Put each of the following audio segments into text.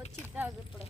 వచ్చి తాగు ఇప్పుడు.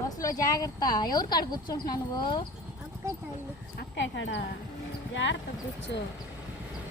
బస్సులో జాగ్రత్త. ఎవరి కాడ కూర్చుంటున్నావు నువ్వు? అక్క కాడ. జాగ్రత్త కూర్చో.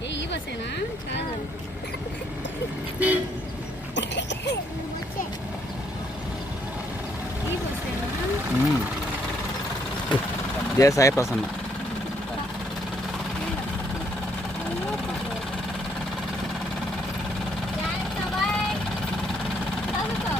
ఏ ఈ బస్సేనా? కాదు. ఈ బస్సేనా? జయ సాయి ప్రసన్న జాగ్రత్త బాయ్ చదువుకో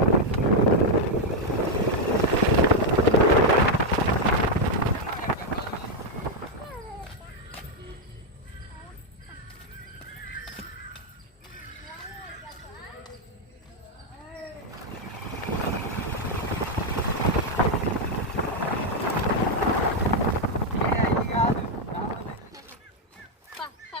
పా పా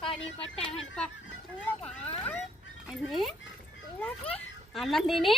పా నీ పట్టామండి పా ఏంది అన్నం తిని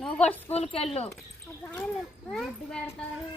నువ్వు కూడా స్కూల్కి వెళ్ళు. గుడ్డు పెడతారు.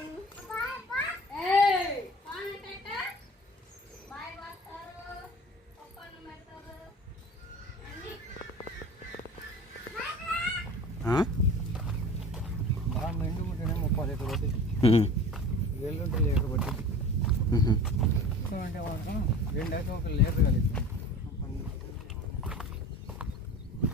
ముప్పై లీటర్ అంటే మాత్రం రెండు అయితే ఒక లీటర్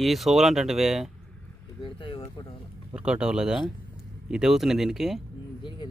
ఈ సోవలు అంటే పెడితే వర్కౌట్ అవ్వాలి? వర్కౌట్ అవ్వలేదా? ఇది అవుతుంది దీనికి? దీనికి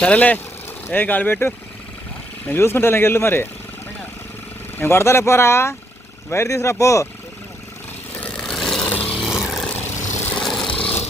సరేలే. ఏం కాలు పెట్టు. నేను చూసుకుంటా నీకు వెళ్ళు మరి. నేను కొడతాలే పోరా. బయట తీసురా పో.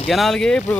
గెనాలకి ఇప్పుడు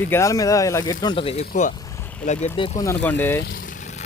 ఈ గెనాల మీద ఇలా గడ్డి ఉంటుంది ఎక్కువ. ఇలా గడ్డి ఎక్కువ ఉందనుకోండి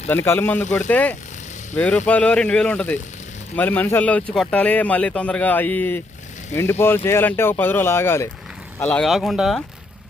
దాన్ని కలు మందు కొడితే వెయ్యి రూపాయలు రెండు వేలు ఉంటుంది. మళ్ళీ మనుషుల్లో వచ్చి కొట్టాలి మళ్ళీ తొందరగా అవి ఎండిపోవాలి చేయాలంటే ఒక పది రోజులు ఆగాలి. అలా కాకుండా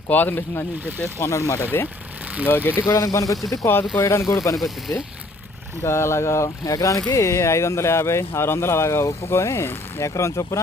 కోత మిషన్ అని చెప్పేసి కొన్నాడు అనమాట అది. ఇంకా గడ్డి కోయడానికి పనికొచ్చింది కోత కోయడానికి కూడా పనికొచ్చింది. ఇంకా అలాగా ఎకరానికి ఐదు వందల యాభై ఆరు వందలు అలాగా ఒప్పుకొని ఎకరం చొప్పున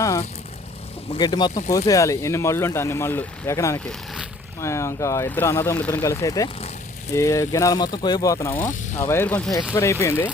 గడ్డి మొత్తం కోసేయాలి. ఎన్ని మళ్ళు ఉంటాయి అన్ని మళ్ళు ఎకరానికి. ఇంకా ఇద్దరు అన్నదమ్ములు ఇద్దరం కలిసి అయితే ఈ గినాలు మొత్తం కోయిపోతున్నాము ఆ వైర్ కొంచెం ఎక్స్పైర్ అయిపోయింది.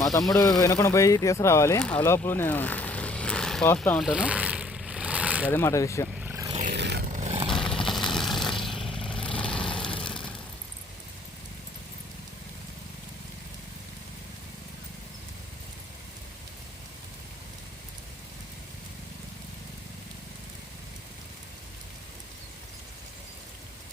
మా తమ్ముడు వెనుకను పోయి తీసుకురావాలి. ఆ లోపల నేను కోస్తూ ఉంటాను. అదే మాట విషయం.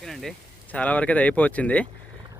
ఓకేనండి. చాలా వరకు అయితే అయిపోవచ్చింది.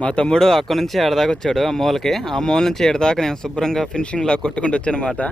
మా తమ్ముడు అక్కడ నుంచి ఎడదాకా వచ్చాడు ఆ మూలకి. ఆ మూల నుంచి ఎడదాకా నేను శుభ్రంగా ఫినిషింగ్ లా కొట్టుకుంటూ వచ్చాను మాట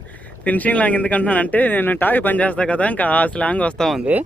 ఫినిషింగ్ లాంగ్ ఎందుకంటున్నానంటే నేను టాగి పని చేస్తా కదా ఇంకా ఆ స్లాంగ్ వస్తూ ఉంది.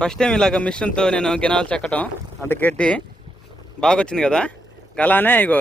ఫస్ట్ టైం ఇలాగ మిషన్తో నేను గినాలు చెక్కటం అంటే గడ్డి బాగా వచ్చింది కదా. అలానే ఇగో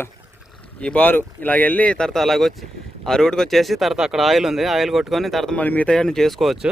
ఈ బారు ఇలాగ వెళ్ళి తర్వాత అలాగొచ్చి ఆ రోడ్కి వచ్చేసి తర్వాత అక్కడ ఆయిల్ ఉంది. ఆయిల్ కొట్టుకొని తర్వాత మళ్ళీ మిగతా అన్ని చేసుకోవచ్చు.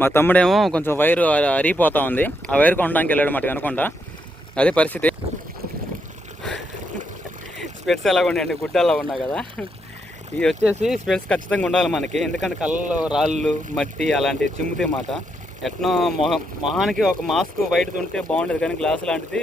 మా తమ్ముడేమో కొంచెం వైరు అరిగిపోతూ ఉంది. ఆ వైర్ కొనడానికి వెళ్ళాడు మాట వెనకుండా. అదే పరిస్థితి. స్పెట్స్ ఎలా ఉన్నాయండి గుడ్డలా ఉన్నా కదా. ఇవి వచ్చేసి స్పెట్స్ ఖచ్చితంగా ఉండాలి మనకి. ఎందుకంటే కళ్ళలో రాళ్ళు మట్టి అలాంటివి చిమ్ముతాయి మాట. ఎట్నో మొహం మొహానికి ఒక మాస్క్ వైట్ ఉంటే బాగుండేది కానీ గ్లాస్ లాంటిది.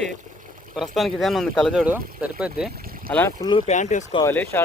ప్రస్తుతానికి ఇదేనా ఉంది కలజోడు సరిపోద్ది. అలానే ఫుల్ ప్యాంట్ వేసుకోవాలి. షా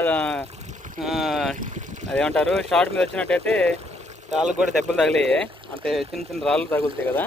అదేమంటారు? షార్ట్ మీద వచ్చినట్టయితే రాళ్ళకు కూడా దెబ్బలు తగిలాయి. అంటే చిన్న చిన్న రాళ్ళు తగులుతాయి కదా.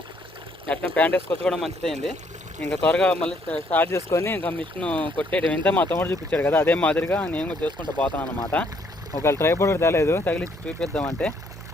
అట్లా ప్యాంట్ వేసుకొచ్చి కూడా మంచిదైంది. ఇంకా త్వరగా మళ్ళీ స్టార్ట్ చేసుకొని ఇంకా మిషన్ కొట్టేయడం. ఇంత మా తమ్ముడు చూపించాడు కదా అదే మాదిరిగా నేను కూడా చేసుకుంటూ పోతాను అనమాట ఒకవేళ ట్రైపోర్డ్ కూడా తేలేదు తగిలించి చూపిద్దామంటే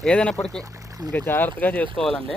ఏదైనప్పటికీ ఇంకా జాగ్రత్తగా చేసుకోవాలండి.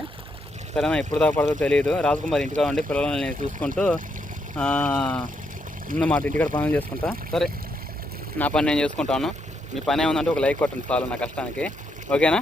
సరేనా ఎప్పుడు దాకా పడదో తెలియదు రాజకుమార్ ఇంటికాడ ఉండి పిల్లల్ని నేను చూసుకుంటూ ఆ, ఉన్నమాట ఇంటికాడ పనులు చేసుకుంటా. సరే నా పని నేను చేసుకుంటాను. మీ పని ఏముందంటే ఒక లైక్ కొట్టండి చాలు నా కష్టానికి. ఓకేనా?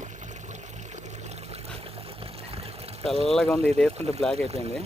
చల్లగా ఉంది ఇది వేసుకుంటే బ్లాక్ అయిపోయింది.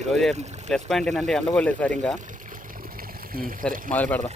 ఈరోజు ప్లస్ పాయింట్ ఏంటంటే ఎండగోలేదు సార్ ఇంకా. సరే మొదలు పెడదాం.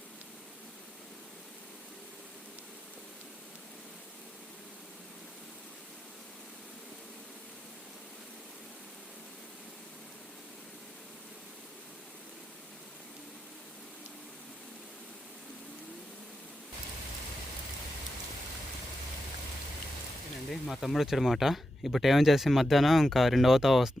అండి. మా తమ్ముడు వచ్చాడు మాట ఇప్పుడు టైం చేసి మధ్యాహ్నం ఇంకా రెండు అవుతా వస్తు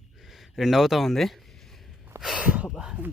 రెండు అవుతా ఉంది.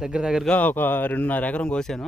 దగ్గర దగ్గరగా ఒక రెండున్నర ఎకరం కోసాను.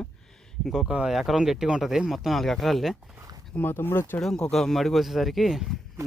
ఇంకొక ఎకరం గట్టిగా ఉంటుంది. మొత్తం నాలుగు ఎకరాలే. మా తమ్ముడు వచ్చాడు. ఇంకొక మడి కోసేసరికి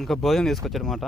ఇంకా భోజనం తీసుకొచ్చాడు మాట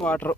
వాటర్.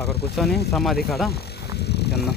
అక్కడ కూర్చొని సమాధి కాడ తిన్నాం.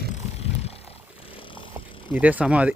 ఇదే సమాధి.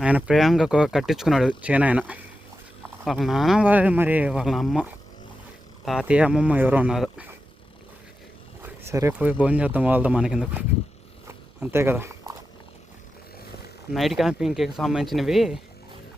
ఆయన ప్రేమగా కట్టించుకున్నాడు చేనాయన వాళ్ళ నాన్న వాళ్ళు మరి వాళ్ళ అమ్మ. తాతయ్య అమ్మమ్మ ఎవరో ఉన్నారు. సరే పోయి భోజనం చేద్దాం వాళ్ళతో మనకెందుకు? అంతే కదా. నైట్ క్యాంపింగ్కి సంబంధించినవి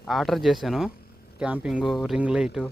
ఆర్డర్ చేశాను. Camping ring light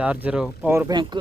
charger power bank.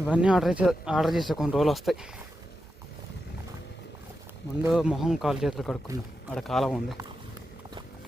ఇవన్నీ ఆర్డర్ చే ఆర్డర్ చేసే కొన్ని రోజులు వస్తాయి. ముందు మొహం కాలు చేతులు కడుక్కుందాం. ఆడ కాలం ఉంది.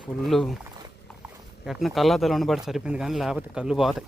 ఫుల్ ఎట్న కళ్ళద్దాలు ఉండబడి సరిపోయింది కానీ లేకపోతే కళ్ళు పోతాయి.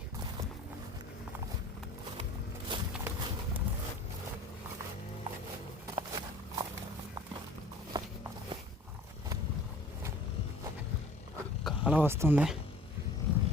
కాలం వస్తుంది.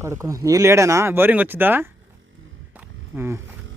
కడుక్కు నీళ్ళు ఏడానా? బోరింగ్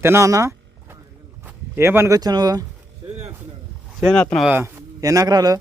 తిన్నావు అన్నా? ఏ పనికి వచ్చావు నువ్వు? చేనేస్తున్నావా ఎన్ని ఎకరాలు.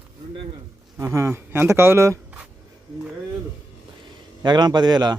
ఎంత కవులు ఎకరానికి పదివేలా?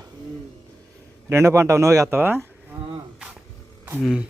రెండో పంట నువ్వు వేస్తావా? ఉమ్.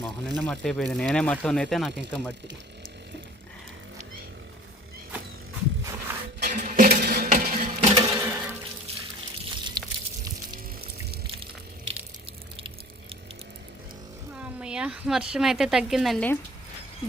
మొహం నిండా మట్టి అయిపోయింది. నేనే మట్టి అయితే నాకు ఇంకా మట్టి. వర్షం అయితే తగ్గిందండి.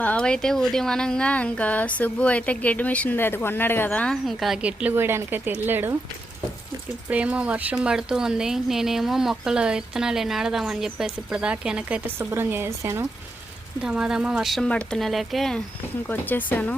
బావ అయితే ఉదయమానంగా ఇంకా సుబ్బు అయితే గెడ్డి మిషన్ అది కొన్నాడు కదా ఇంకా గెట్లు కోయడానికి అయితే వెళ్ళాడు. ఇప్పుడేమో వర్షం పడుతూ ఉంది. నేనేమో మొక్కలు విత్తనాలు నాడదామని చెప్పేసి ఇప్పుడు దాకా వెనకైతే శుభ్రం చేసాను దమాదమా వర్షం పడుతున్నలేకే ఇంకొచ్చేసాను.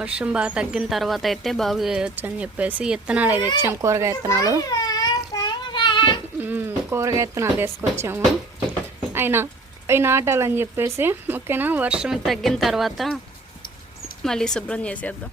వర్షం బాగా తగ్గిన తర్వాత అయితే బాగు చేయొచ్చు అని చెప్పేసి విత్తనాలు అయితే ఇచ్చాము కూరగాయ విత్తనాలు కూరగాయ విత్తనాలు తీసుకొచ్చాము. అయినా అవి నాటాలని చెప్పేసి ఓకేనా? వర్షం తగ్గిన తర్వాత మళ్ళీ శుభ్రం చేసేద్దాం.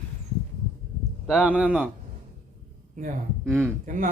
తిన్నా.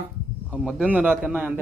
ముద్దు రా తిన్నా ఎంత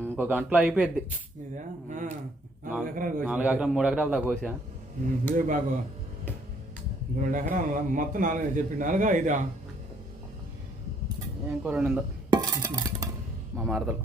ఇంకో గంటలో అయిపోయింది మీదా? ఆ, నాలుగు ఎకరాలు మూడు ఎకరాలు దాకా కోసా? బాగు రెండు ఎకరాలు మొత్తం నాలుగు చెప్పి నాలుగా ఐదా? ఏం కూర మా మరదలు.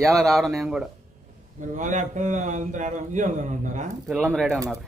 ఇవాళ రావడం నేను కూడా. మరి వాళ్ళ పిల్లలందరూ రెడీ ఉన్నారు.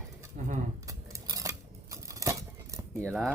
ఇలా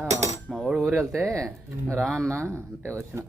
మా ఊరు ఊరు వెళ్తే రా అన్న అంటే వచ్చిన.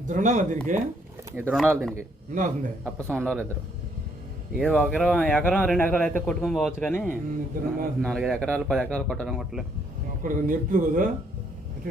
ఇద్దరు ఉండాలి దీనికి? ఇద్దరు ఉండాలి దీనికి. తప్పసం ఉండాలి ఇద్దరు. ఏ ఒక ఎకరం ఎకరం రెండు ఎకరాలు అయితే కొట్టుకొని పోవచ్చు కానీ నాలుగైదు ఎకరాలు పది ఎకరాలు కొట్టడం కొట్టలేం. అక్కడ నెప్పుడు కదా అటు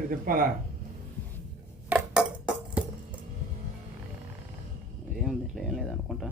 అట్లా ఏం లేదనుకుంటా.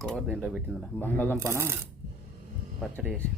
కూర దీంట్లో పెట్టిందిలా. బంగాళదుంపన పచ్చడి చేసి.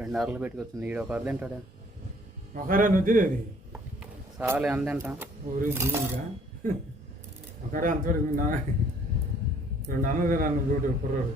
రెండు అరలు పెట్టుకొచ్చు నీడ ఒక అర్ధ తింటాడు. ఒకరా నుద్దిది సాలే అంత తింటా. ఒకరా అంత రెండు అన్నది నన్ను కుర్రాడు.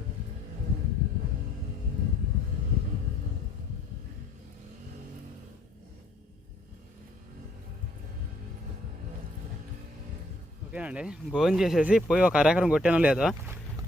ఓకేనండి భోజనం చేసేసి పోయి ఒక అరెకరం కొట్టానో లేదో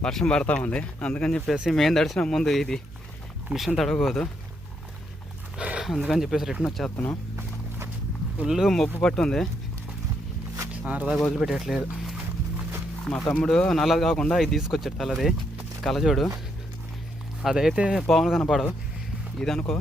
వర్షం పడతా ఉంది. అందుకని చెప్పేసి మేము తడిసిన ముందు ఇది మిషన్ తడవకూడదు. అందుకని చెప్పేసి రిటర్న్ వచ్చేస్తున్నాం. ఫుల్ మొప్పు పట్టుంది. ఆరదాకా వదిలిపెట్టట్లేదు మా తమ్ముడు నల్లది కాకుండా ఇది తీసుకొచ్చాడు తలది. కలజోడు అదైతే పాములు కనపడవు. ఇదనుకో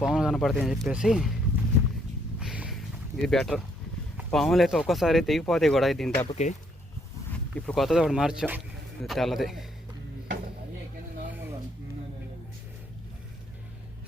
పాములు కనపడతాయి అని చెప్పేసి ఇది బెటర్. పాములు అయితే ఒక్కోసారి తెగిపోతాయి కూడా దీని దెబ్బకి. ఇప్పుడు కొత్తది ఒకటి మార్చాం. తెల్లది.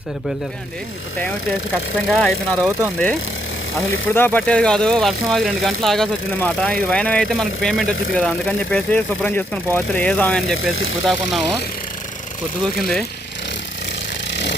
సరే బయలుదేరండి ఇప్పుడు టైం వచ్చేసి ఖచ్చితంగా ఐదున్నర అవుతుంది. అసలు ఇప్పుడు దా పట్టేది కాదు వర్షం ఆగి రెండు గంటలు ఆగాల్సి వచ్చింది అన్నమాట. ఇది వైనం అయితే మనకు పేమెంట్ వచ్చింది కదా అందుకని చెప్పేసి శుభ్రం చేసుకుని పోవచ్చు ఏదామని అని చెప్పేసి ఇప్పుడు దాకున్నాము పొద్దు దూకింది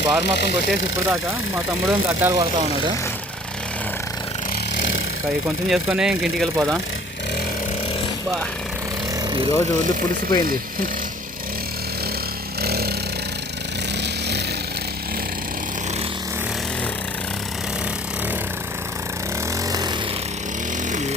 బారు మొత్తం కొట్టేసి ఇప్పుడు దాకా మా తమ్ముడు గడ్డాలు పడతా కొడతా ఉన్నాడు. ఇవి కొంచెం చేసుకొని ఇంక ఇంటికి వెళ్ళిపోదాం. బా. ఈరోజు ఒళ్ళు పులిసిపోయింది.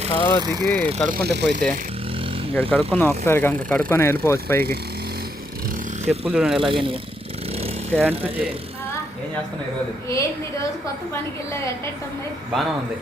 కాలువ దిగి కడుక్కుంటే పోయితే ఇక్కడ కడుక్కున్నాం ఒకసారి ఇంకా కడుక్కొని వెళ్ళిపోవచ్చు పైకి. చెప్పులు చూడండి ఎలాగే ప్యాంటు చేస్తున్నావు ఈరోజు ఏంది రోజు కొత్త పనికి వెళ్ళావు? ఎట్టెట్టుంది బాగానే ఉంది.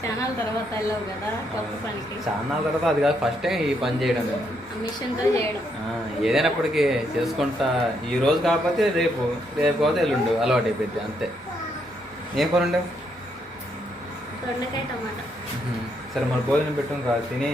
ఛానల్ తర్వాత వెళ్ళావు కదా కొత్త పనికి? చాలా తర్వాత అది కాదు ఫస్ట్ టైం ఈ పని చేయడం మిషన్తో చేయడం. ఏదైనప్పటికీ చేసుకుంటా. ఈ రోజు కాకపోతే రేపు రేపు కాకపోతే ఎల్లుండు అలవాటు అయిపోయింది అంతే. ఏం దొండకాయ టమాటా. సరే మన భోజనం పెట్టుకుని కాదు తిని.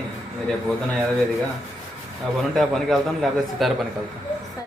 రేపు పొద్దున యథవేదిగా ఆ పని ఉంటే ఆ పనికి వెళ్తాం లేకపోతే సితార పనికి వెళ్తాం